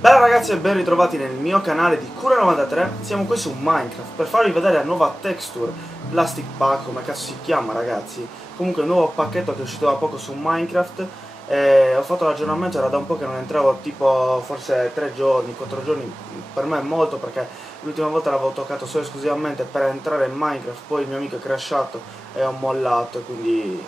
Bella ragazzi e ben ritrovati nel mio canale di Cura93. Siamo qui su Minecraft per farvi vedere la nuova texture Plastic Pack, come cazzo si chiama ragazzi. Comunque il nuovo pacchetto che è uscito da poco su Minecraft eh, Ho fatto l'aggiornamento, era da un po' che non entravo tipo forse 3 giorni, 4 giorni Per me è molto perché l'ultima volta l'avevo toccato solo esclusivamente per entrare in Minecraft Poi il mio amico è crashato e ho mollato quindi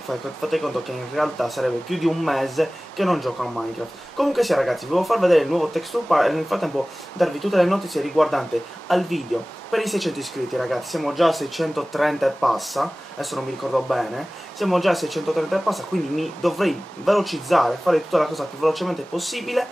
fate conto che in realtà sarebbe più di un mese che non gioco a Minecraft. Comunque sia ragazzi, vi volevo far vedere il nuovo texture pack e nel frattempo darvi tutte le notizie riguardanti al video per i 600 iscritti ragazzi, siamo già a 630 e passa adesso non mi ricordo bene siamo già a 630 e passa quindi mi dovrei velocizzare, fare tutta la cosa più velocemente possibile.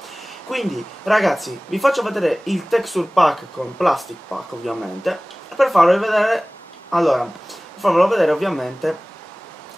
Quindi ragazzi vi faccio vedere il texture pack con plastic pack ovviamente. Per farvi vedere allora farvelo vedere ovviamente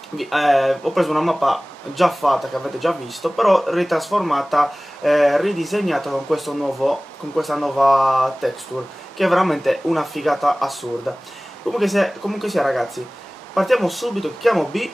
eh, ho preso una mappa già fatta che avete già visto però ritrasformata eh, ridisegnata con questo nuovo con questa nuova texture che è veramente una figata assurda. Comunque sia, comunque sia ragazzi partiamo subito chiamo B.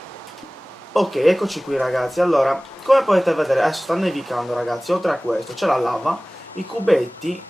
Ok eccoci qui ragazzi. Allora come potete vedere adesso sta nevicando ragazzi. Oltre a questo c'è la lava i cubetti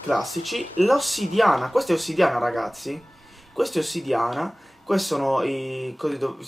classici l'ossidiana. Questa è ossidiana ragazzi. Questa è ossidiana. Questi sono i,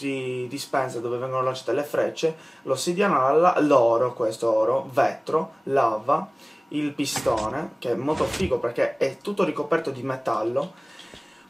i dispenser dove vengono lanciate le frecce, l'ossidiana, l'oro, questo oro, vetro, lava, il pistone, che è molto figo perché è tutto ricoperto di metallo.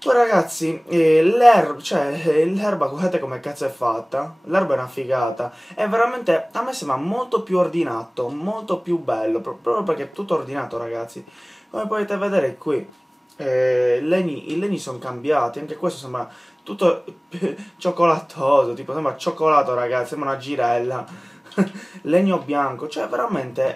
Poi ragazzi, eh, l'erba, cioè, eh, l'erba, guardate come cazzo è fatta, l'erba è una figata, è veramente, a me sembra molto più ordinato, molto più bello, proprio perché è tutto ordinato ragazzi. Come potete vedere qui, eh, legni, i legni sono cambiati, anche questo sembra tutto cioccolatoso, tipo sembra cioccolato ragazzi, sembra una girella, legno bianco, cioè veramente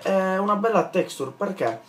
è una bella texture perché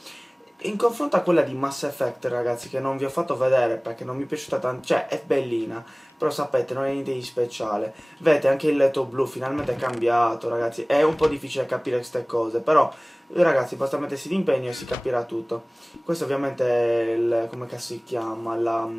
in confronto a quella di Mass Effect ragazzi che non vi ho fatto vedere perché non mi è piaciuta tanto, cioè è bellina, però sapete non è niente di speciale, vedete anche il letto blu finalmente è cambiato ragazzi, è un po' difficile capire queste cose, però ragazzi basta mettersi d'impegno e si capirà tutto, questo ovviamente è il, come si chiama, la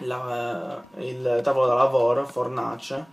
la, il tavolo da lavoro, fornace,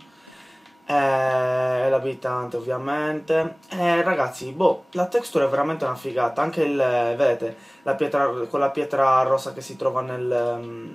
eh, l'abitante ovviamente. E ragazzi, boh, la textura è veramente una figata. Anche il, vedete, la pietra, quella pietra rossa che si trova nel, mm,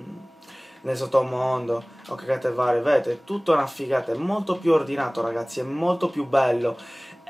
nel sottomondo, o cagate varie, vedete, tutto è una figata. È molto più ordinato, ragazzi, è molto più bello.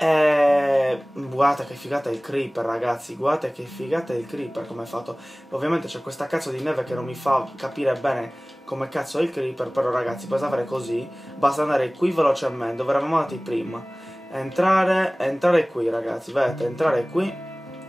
E... Guardate che figata il creeper ragazzi Guardate che figata il creeper come è fatto. Ovviamente c'è questa cazzo di neve che non mi fa capire bene come cazzo è il creeper Però ragazzi basta fare così Basta andare qui velocemente Dove eravamo andati prima. Entrare, entrare qui ragazzi Vedete, entrare qui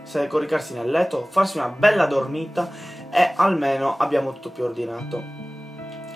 Se coricarsi nel letto Farsi una bella dormita E almeno abbiamo tutto più ordinato.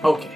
Ok.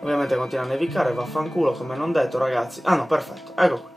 Ovviamente continua a nevicare Vaffanculo come non detto ragazzi. Ah no perfetto Ecco qui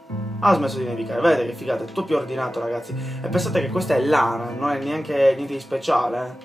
ha smesso di nevicare. Vedete che figata, è tutto più ordinato, ragazzi. E pensate che questa è lana, non è neanche niente di speciale,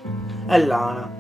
eh. È lana.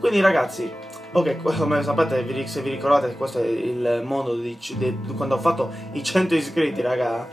Quindi, ragazzi, ok, come sapete, se vi ricordate, questo è il mondo di, di, quando ho fatto i 100 iscritti, raga.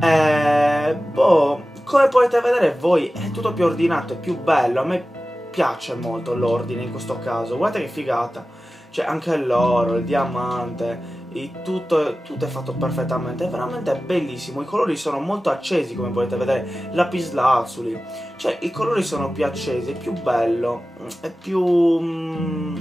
Eh, boh, come potete vedere voi, è tutto più ordinato, è più bello. A me piace molto l'ordine in questo caso. Guardate che figata. Cioè, anche l'oro, il diamante tutto, tutto, è fatto perfettamente, è veramente bellissimo, i colori sono molto accesi come potete vedere, lapis lazuli, cioè i colori sono più accesi, è più bello, è più mm,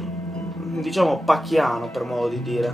diciamo pacchiano per modo di dire.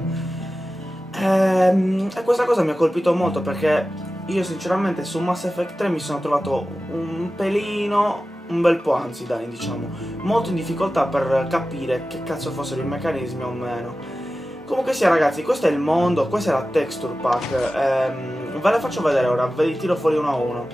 Ehm, e questa cosa mi ha colpito molto perché io sinceramente su Mass Effect 3 mi sono trovato un pelino un bel po' anzi dai diciamo molto in difficoltà per capire che cazzo fossero i meccanismi o meno Comunque sia ragazzi, questo è il mondo, questa è la texture pack. Ehm, ve la faccio vedere ora, ve li tiro fuori uno a uno.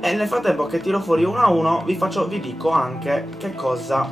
E nel frattempo che tiro fuori uno a uno, vi, faccio, vi dico anche che cosa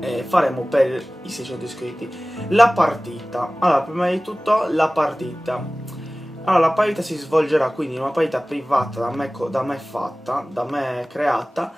eh, faremo per i 600 iscritti. La partita. Allora, prima di tutto, la partita. Allora, la partita si svolgerà quindi in una partita privata da me, da me fatta, da me creata.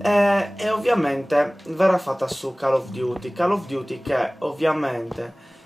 Eh, e ovviamente verrà fatta su Call of Duty. Call of Duty che ovviamente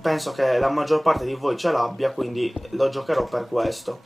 penso che la maggior parte di voi ce l'abbia, quindi lo giocherò per questo.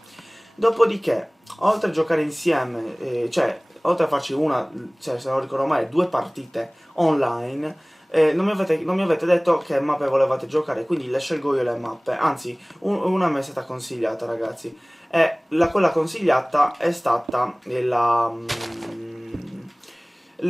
Dopodiché, oltre a giocare insieme, eh, cioè, oltre a farci una, cioè, se non ricordo mai, due partite online, eh, non, mi avete, non, mi avete, detto che mappe volevate giocare, quindi le scelgo io le mappe. Anzi, un, una mi è stata consigliata, ragazzi. E la, quella consigliata è stata la, mm,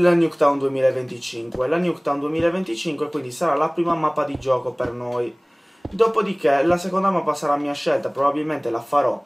la Nuketown 2025. La Nuketown 2025 quindi sarà la prima mappa di gioco per noi. Dopodiché la seconda mappa sarà mia scelta, probabilmente la farò.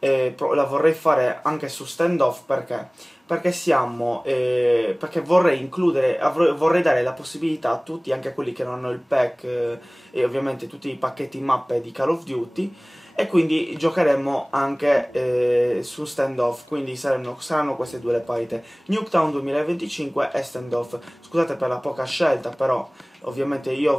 E la vorrei fare anche su standoff perché perché siamo eh, perché vorrei includere vorrei dare la possibilità a tutti anche a quelli che non hanno il pack eh, e ovviamente tutti i pacchetti mappe di Call of Duty e quindi giocheremo anche eh, su standoff quindi saranno, saranno, queste due le partite Nuketown 2025 e standoff scusate per la poca scelta però ovviamente io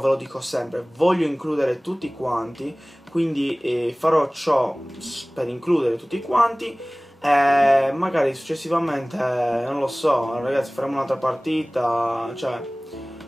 ve lo dico sempre voglio includere tutti quanti quindi eh, farò ciò per includere tutti quanti e magari successivamente, non lo so, ragazzi, faremo un'altra partita, cioè,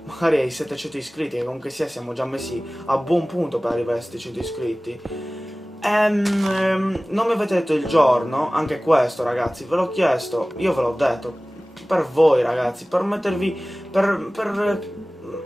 magari ai 700 iscritti, che comunque sia siamo già messi a buon punto per arrivare ai 700 iscritti. Ehm, non mi avete detto il giorno, anche questo ragazzi, ve l'ho chiesto, io ve l'ho detto, per voi ragazzi, per mettervi, per, per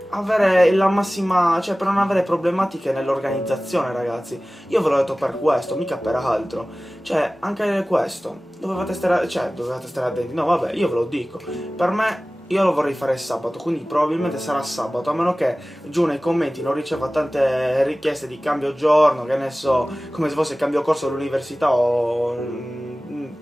avere la massima, cioè per non avere problematiche nell'organizzazione, ragazzi. Io ve l'ho detto per questo, mica per altro. Cioè, anche questo, dovevate stare, cioè, dovevate stare attenti. No, vabbè, io ve lo dico. Per me io lo vorrei fare sabato, quindi probabilmente sarà sabato, a meno che giù nei commenti non riceva tante richieste di cambio giorno, che ne so, come se fosse cambio corso all'università o un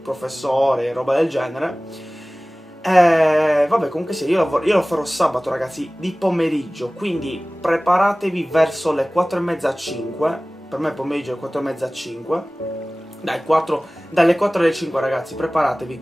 professore, roba del genere. Eh, vabbè, comunque sì, io lo, io lo, farò sabato, ragazzi, di pomeriggio. Quindi preparatevi verso le 4 e mezza a 5. Per me pomeriggio è 4 e mezza a 5. Dai, 4, dalle 4 alle 5, ragazzi, preparatevi.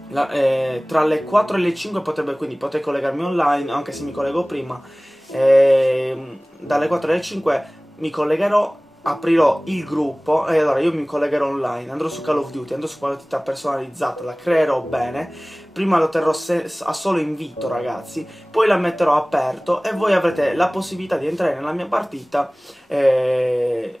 La, eh, tra le 4 e le 5 potrebbe, quindi potrei collegarmi online, anche se mi collego prima. Eh, dalle 4 alle 5 mi collegherò aprirò il gruppo e allora io mi collegherò online, andrò su Call of Duty, andrò su partita personalizzata, la creerò bene, prima lo terrò a solo invito ragazzi, poi la metterò aperto e voi avrete la possibilità di entrare nella mia partita eh,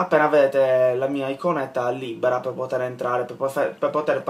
appena avete la mia iconetta libera per poter entrare, per, poter, per, poter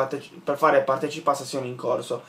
per fare partecipare a sessioni in corso.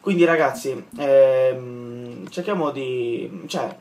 Quindi ragazzi, ehm, cerchiamo di... cioè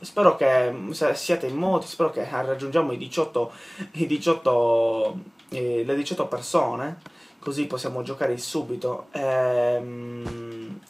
spero che siate in molti, spero che raggiungiamo i 18, i 18 eh, le 18 persone, così possiamo giocare subito. Ehm,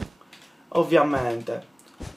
ovviamente,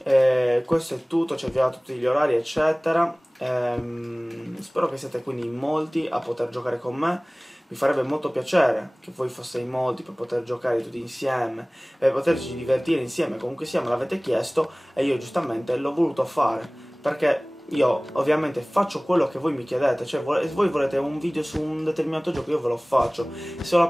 eh, questo è tutto, ci avviato tutti gli orari, eccetera. Ehm, spero che siate quindi in molti a poter giocare con me. Mi farebbe molto piacere che voi foste in molti per poter giocare tutti insieme, per poterci divertire insieme, comunque sia, me l'avete chiesto e io giustamente l'ho voluto fare, perché io ovviamente faccio quello che voi mi chiedete, cioè voi volete un video su un determinato gioco, io ve lo faccio, se ho la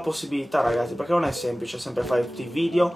possibilità ragazzi, perché non è semplice sempre fare tutti i video,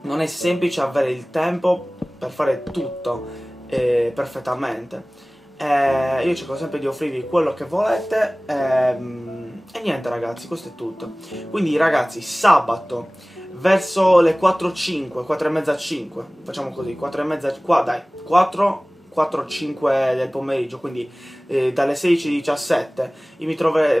non è semplice avere il tempo per fare tutto eh, perfettamente. Eh, io cerco sempre di offrirvi quello che volete ehm, e niente ragazzi, questo è tutto. Quindi ragazzi, sabato verso le 4.05, 4 e mezza 5, facciamo così, 4 e mezza, qua dai, 4 4-5 del pomeriggio, quindi eh, dalle 16-17, mi trovere,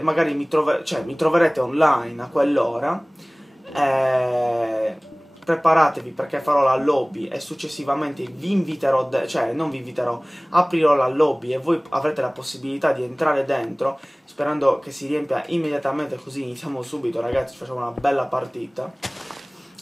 magari mi, trover, cioè, mi, troverete online a quell'ora. Eh, preparatevi perché farò la lobby e successivamente vi inviterò, cioè non vi inviterò, aprirò la lobby e voi avrete la possibilità di entrare dentro, sperando che si riempia immediatamente così iniziamo subito ragazzi, facciamo una bella partita.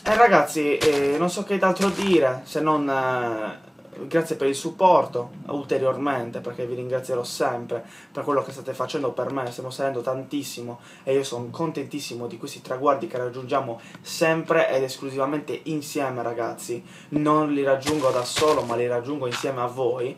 E ragazzi, eh, non so che d'altro dire se non... Eh, grazie per il supporto ulteriormente perché vi ringrazierò sempre per quello che state facendo per me stiamo salendo tantissimo e io sono contentissimo di questi traguardi che raggiungiamo sempre ed esclusivamente insieme ragazzi non li raggiungo da solo ma li raggiungo insieme a voi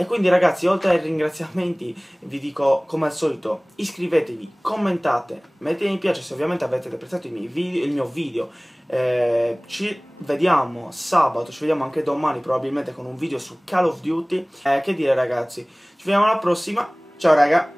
e quindi ragazzi, oltre ai ringraziamenti, vi dico come al solito, iscrivetevi, commentate, mettete mi piace se ovviamente avete apprezzato il mio video. Eh, ci vediamo sabato, ci vediamo anche domani probabilmente con un video su Call of Duty. Eh, che dire ragazzi, ci vediamo alla prossima, ciao raga!